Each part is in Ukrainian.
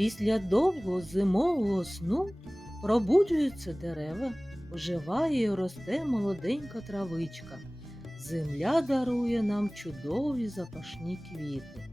Після довгого зимового сну пробуджуються дерева, оживає і росте молоденька травичка. Земля дарує нам чудові запашні квіти.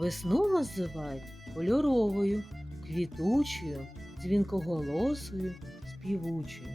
Весну називають кольоровою, квітучою, дзвінкоголосою, співучою.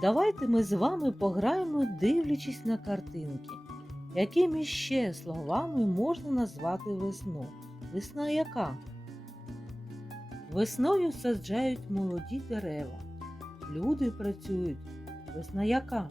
Давайте ми з вами пограємо, дивлячись на картинки. Якими ще словами можна назвати весну? Весна яка? Весною саджають молоді дерева. Люди працюють. Весна яка?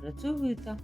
Працьовита.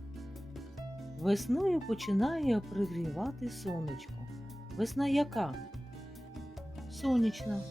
Весною починає пригрівати сонечко. Весна яка? Сонячна.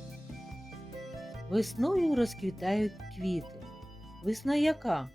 Весною розквітають квіти. Весна яка?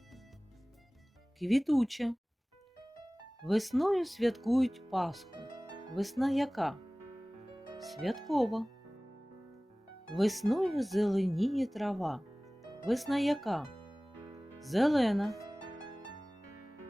Квітуча. Весною святкують Пасху. Весна яка? Святкова. Весною зеленіє трава. Весна яка? Зелена.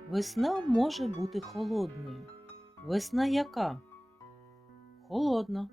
Весна може бути холодною. Весна яка? Холодна.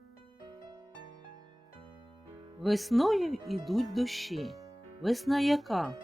Весною йдуть дощі. Весна яка?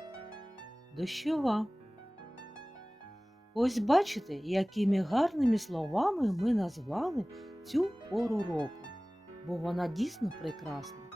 Дощова. Ось бачите, якими гарними словами ми назвали цю пору року, бо вона дійсно прекрасна.